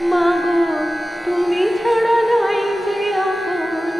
মাগো, তুমি ছাড়া নাই যে আপন,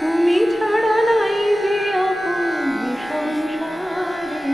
তুমি ছাড়া নাই যে আপন সংসারে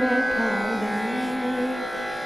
ব্যথা দেয়।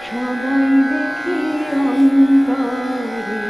সবাই দেখি অন্তরে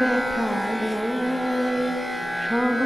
ব্যথা দেয়। সবাই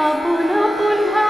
पुनः पुनः